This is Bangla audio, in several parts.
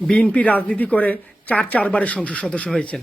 বিএনপি রাজনীতি করে চার চারবারের সংসদ সদস্য হয়েছেন।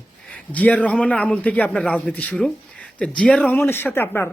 জিয়ার রহমানের আমল থেকে আপনার রাজনীতি শুরু। তো জিয়ার রহমানের সাথে আপনার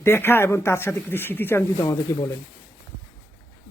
দেখা এবং তার সাথে কিছু স্মৃতিচান যদি আমাদেরকে বলেন।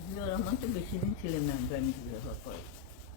জিয়া রহমান তো বেশি দিন ছিলেন না হওয়ার পরে।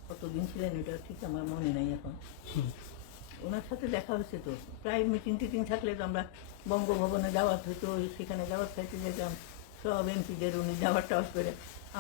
কতদিন ছিলেন এটা ঠিক আমার মনে নাই এখন। ওনার সাথে দেখা হয়েছে তো। প্রায় মিটিং টিটিং থাকলে তো আমরা বঙ্গভবনে দাওয়াত হইতো সেখানে দাওয়াত খাইতে যেতাম। সব এমপিদের উনি যাওয়ার টাওয়াত করে।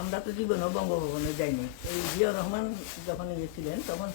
আমরা তো জীবনেও বঙ্গভবনে যাইনি। এই জিয়া রহমান যখন ইয়ে ছিলেন তখন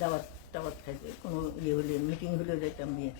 দাওয়াত টাওয়াত খাইতে কোনো ইয়ে হলে মিটিং হলে যাইতাম নিয়ে।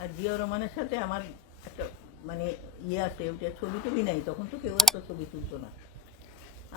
আর জিয়া রহমানের সাথে আমার একটা মানে ইয়ে আছে ওটা ছবি টবি নাই, তখন তো কেউ এত ছবি তুলতো না।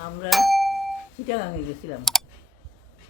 আমরা চিটাগাঙে গেছিলাম।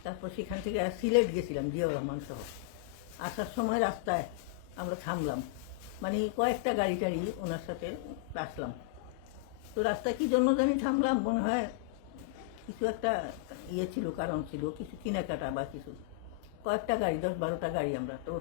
তারপর সেখান থেকে সিলেট গেছিলাম জিয়া রহমান সহ। আসার সময় রাস্তায় আমরা থামলাম। মানে কয়েকটা গাড়ি টাড়ি ওনার সাথে আসলাম। তো রাস্তায় কি জন্য জানি থামলাম মনে হয়। কিছু একটা ইয়ে ছিল, কারণ ছিল, কিছু কেনাকাটা বা কিছু। কয়েকটা গাড়ি, দশ বারোটা গাড়ি আমরা। তো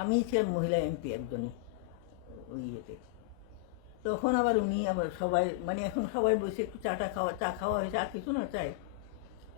আমি ছিলাম মহিলা এমপি একজনই, ওই ইয়েতে। তখন আবার উনি আবার সবাই মানে এখন সবাই বসে একটু চাটা খাওয়া, চা খাওয়া হয়েছে, আর কিছু না, চাই।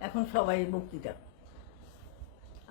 এখন সবাই বক্তৃতা।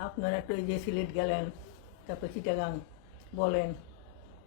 আপনারা একটু এই যে সিলেট গেলেন, তারপর চিটাগাং বলেন,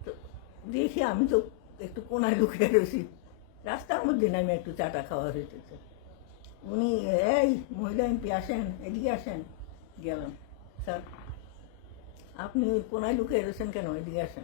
তো দেখি আমি তো একটু কোনায় লুকিয়ে রয়েছি। রাস্তার মধ্যে নামে একটু চাটা খাওয়া হয়েছে উনি, এই, মহিলা এমপি, আসেন, এদিকে আসেন। গেলাম। স্যার, আপনি ওই কোনায় লুকিয়ে এসেছেন কেন? এদিকে আসেন।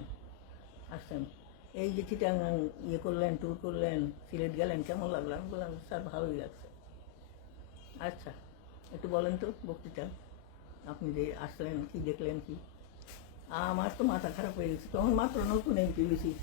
আসছেন। এই যে চিটাগাং ইয়ে করলেন, ট্যুর করলেন, সিলেট গেলেন, কেমন লাগল? আমি বললাম, স্যার, ভালোই লাগছে। আচ্ছা একটু বলেন তো বক্তৃতা। আপনি যে আসলেন, কি দেখলেন, কি? আমার তো মাথা খারাপ হয়ে গেছে। তখন মাত্র নতুন এমপি বেশি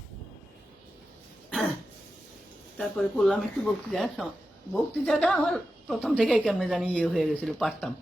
তারপরে করলাম একটু বক্তৃতা বক্তৃতাটা আমার প্রথম থেকেই কেমনে জানি ইয়ে হয়ে গেছিল, পারতাম।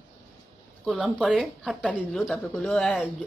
করলাম পরে হাততালি দিল, তারপরে করল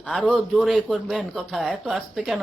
আরও জোরে করবেন কথা, এত আসতে কেন?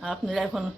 আপনারা এখন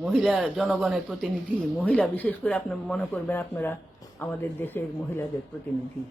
মহিলা জনগণের প্রতিনিধি, মহিলা বিশেষ করে আপনি মনে করবেন আপনারা আমাদের দেশের মহিলাদের প্রতিনিধি।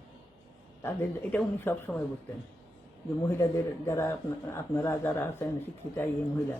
তাদের, এটা উনি সব সময় বলতেন যে মহিলাদের যারা আপনা- আপনারা যারা আছেন, শিক্ষিতা এই মহিলা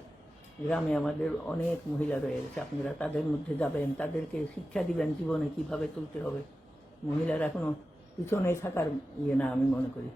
গ্রামে আমাদের অনেক মহিলা রয়ে গেছে আপনারা তাদের মধ্যে যাবেন, তাদেরকে শিক্ষা দিবেন জীবনে কীভাবে চলতে হবে। মহিলারা এখনও পিছনে থাকার ইয়ে না, আমি মনে করি।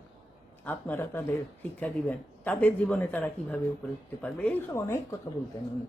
আপনারা তাদের শিক্ষা দিবেন, তাদের জীবনে তারা কীভাবে উপরে উঠতে পারবে, এইসব অনেক কথা বলতেন উনি।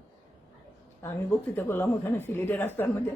আমি বক্তৃতা করলাম ওখানে সিলেটের রাস্তার মধ্যে।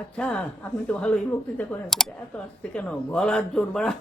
আচ্ছা আপনি তো ভালোই বক্তৃতা করেন এত আসছে কেন? গলার জোর বাড়া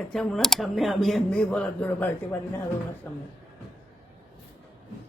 আচ্ছা ওনার সামনে আমি এমনি গলার জোর বাড়াতে পারি না আর ওনার সামনে।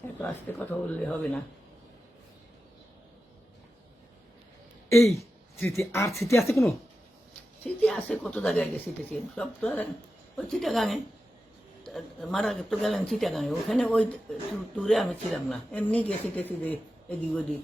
এত আস্তে কথা বললে হবে না। এই স্মৃতি আর স্মৃতি আছে কোনো? স্মৃতি আছে কত জায়গায় গেছি টেছি সব তো ওই চিটাগাঙে। মারা তো গেলেন চিটাগাঙে। ওখানে ওই ট্যুরে আমি ছিলাম না। এমনি গেছি টেছি এদিক ওদিক।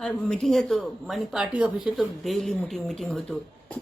আর মিটিংয়ে তো মানে পার্টি অফিসে তো ডেইলি মিটিং মিটিং হতো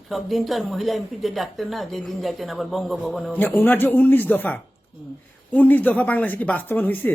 সব দিন তো আর মহিলা এমপিদের ডাকতেন না যেদিন যাইতেন আবার বঙ্গভবনে ওনার যে উনিশ দফা। উনিশ দফা বাংলাদেশে কি বাস্তবায়ন হয়েছে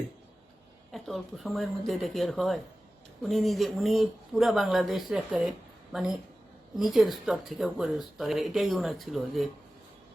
এত অল্প সময়ের মধ্যে এটা কি আর হয়? উনি নিজে, উনি পুরা বাংলাদেশ একেবারে মানে নিচের স্তর থেকে উপরের স্তরে। এটাই ওনার ছিল যে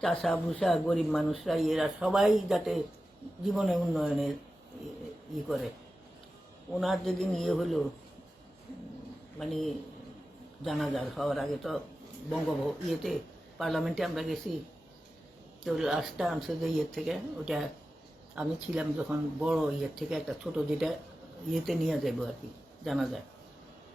চাষা ভুষা গরিব মানুষরা, এরা সবাই যাতে জীবনে উন্নয়নের ই- করে। ওনার যেদিন ইয়ে হলো মানে জানাজার হওয়ার আগে তো বঙ্গভ, ইয়েতে, পার্লামেন্টে আমরা গেছি। তো লাস্টটা আনছে যে ইয়ের থেকে, ওটা আমি ছিলাম যখন বড় ইয়ের থেকে একটা ছোট যেটা ইয়েতে নিয়ে যাব আর কি জানা যায়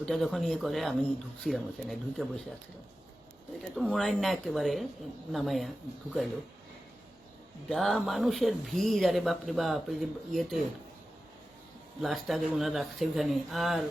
ওটা যখন ইয়ে করে আমি ঢুকছিলাম ওখানে, ঢুকে বসে আসছিলাম এটা তো মোড়াই না একেবারে নামাইয়া ঢুকাইলো। যা মানুষের ভিড়, আরে বাপরে বাপ, এই যে ইয়েতে লাস্ট আগে ওনার রাখছে ওখানে। আর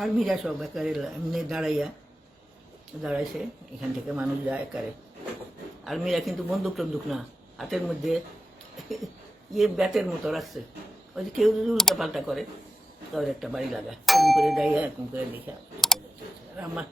আর্মিরা সব একারে এমনি দাঁড়াইয়া, দাঁড়াইছে, এখান থেকে মানুষ যায় একারে। আর্মিরা কিন্তু বন্দুক টন্দুক না, হাতের মধ্যে ইয়ে ব্যাটের মতো রাখছে। ওই যে কেউ যদি উল্টা পাল্টা করে তাহলে একটা বাড়ি লাগা। এরকম করে যাই এরকম করে দেখে। আমার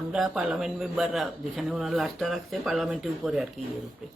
আমরা পার্লামেন্ট মেম্বাররা যেখানে ওনার লাশটা রাখছে পার্লামেন্টের উপরে আর কি ইয়ের উপরে।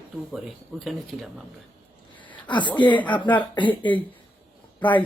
একটু উপরে ওইখানে ছিলাম আমরা। আজকে আপনার এই প্রায়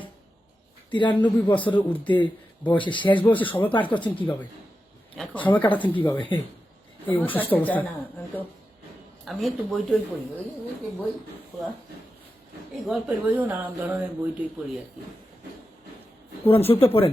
তিরানব্বই বছরের ঊর্ধ্বে বয়সে শেষ বয়সে সময় পার করছেন কীভাবে? সময় কাটাচ্ছেন কীভাবে? এই অসুস্থ না, আমি একটু বই টই পড়ি ওই বই পড়া। এই গল্পের বইও নানান ধরনের বই টই পড়ি আর কি। কোরআন শরীফটা পড়েন?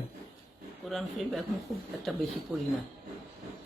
কোরআন শরীফ এখন খুব একটা বেশি পড়ি না।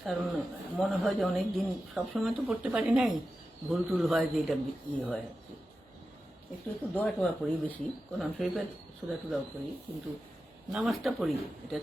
কারণ মনে হয় যে অনেক দিন সবসময় তো পড়তে পারি নাই ভুল টুল হয় যে এটা ইয়ে হয় আর কি। একটু একটু দোয়া টোয়া পড়ি বেশি কোরআন শরীফের সুরা টুরাও পড়ি কিন্তু নামাজটা পড়ি এটা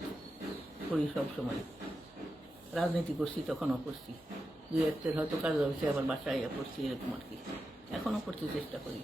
পড়ি সব সময় রাজনীতি করছি তখনও করছি। দুই একটা হয়তো কাজ হয়েছে আবার বাসায় পড়ছি, এরকম আর কি। এখনও পড়তে চেষ্টা করি।